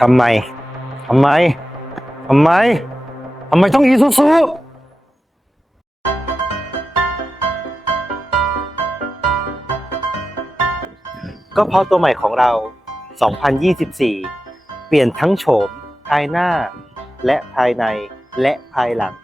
ทำไม ทำไม ทำไม ทำไมต้องอีซูซูก็เพราะตัวใหม่ของเรา 2024 เปลี่ยนทั้งโฉม ภายหน้า และภายใน และภายหลัง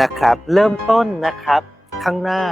นะครับ เริ่มต้นนะครับ ข้างหน้า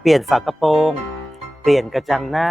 เปลี่ยนฝากระโปรง เปลี่ยนกระจังหน้า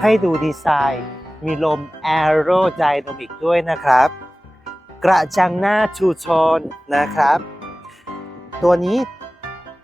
ให้ดูดีไซน์ มีลม Aerodynamic ด้วยนะครับ กระจังหน้าชูชนนะครับ ตัวนี้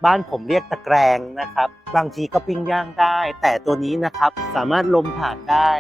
บ้านผมเรียกตะแกรงนะครับ บางทีก็ปิ้งย่างได้ แต่ตัวนี้นะครับสามารถลมผ่านได้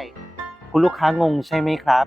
คุณลูกค้างงใช่ไหมครับ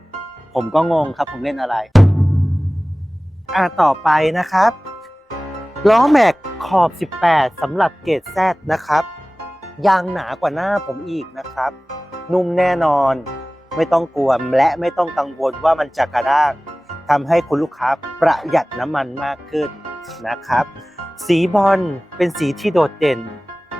ผมก็งงครับผมเล่นอะไร อ่าต่อไปนะครับ ล้อแม็กขอบ 18 สำหรับเกรด Z นะครับ ยางหนากว่าหน้าผมอีกนะครับ นุ่มแน่นอน ไม่ต้องกลัวและไม่ต้องกังวลว่ามันจะกระด้างทำให้คุณลูกค้าประหยัดน้ำมันมากขึ้นนะครับ สีบอลเป็นสีที่โดดเด่น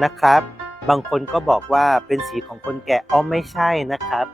นะครับ บางคนก็บอกว่าเป็นสีของคนแก่อ๋อไม่ใช่นะครับ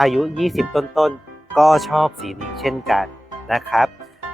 อายุ 20 ต้นๆ ก็ชอบสีนี้เช่นกันนะครับ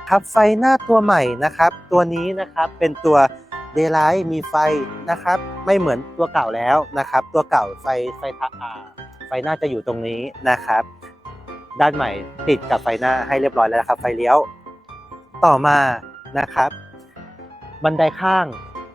ครับไฟหน้าตัวใหม่นะครับ ตัวนี้นะครับเป็นตัวเดย์ไลท์มีไฟนะครับ ไม่เหมือนตัวเก่าแล้วนะครับ ตัวเก่าไฟไฟทะอา ไฟหน้าจะอยู่ตรงนี้นะครับ ด้านใหม่ติดกับไฟหน้าให้เรียบร้อยแล้วนะครับ ไฟเลี้ยว ต่อมานะครับ บันไดข้าง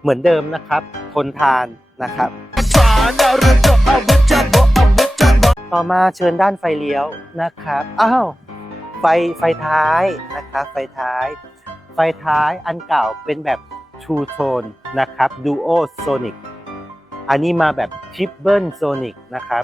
เหมือนเดิมนะครับทนทานนะครับ ต่อมาเชิญด้านไฟเลี้ยวนะครับอ้าวไฟไฟท้ายนะครับ ไฟท้าย ไฟท้ายอันเก่าเป็นแบบ True Tone นะครับ Duo Sonic อันนี้มาแบบ Triple Sonic นะครับ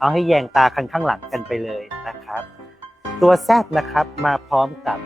เอาให้แยงตาคันข้างหลังกันไปเลยนะครับ ตัว Z นะครับมาพร้อมกับ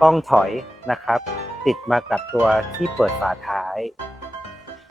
กล้องถอยนะครับ ติดมากับตัวที่เปิดฝาท้าย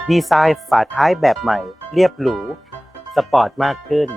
ดีไซน์ฝาท้ายแบบใหม่ เรียบหรูสปอร์ตมากขึ้น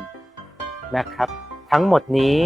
นะครับ ทั้งหมดนี้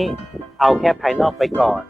เอาแค่ภายนอกไปก่อน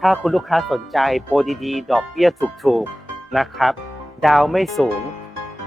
ถ้าคุณลูกค้าสนใจโปรดีๆ ดอกเบี้ยถูกๆนะครับ ดาวไม่สูง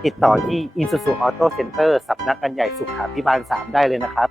ติดต่อที่ Isuzu Auto Center สำนักงานใหญ่สุขาพิบาล 3 ได้เลยนะครับ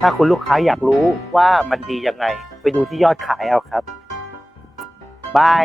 ถ้าคุณลูกค้าอยากรู้ว่ามันดียังไง ไปดูที่ยอดขายเอาครับบาย